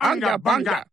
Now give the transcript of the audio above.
Anga Banga.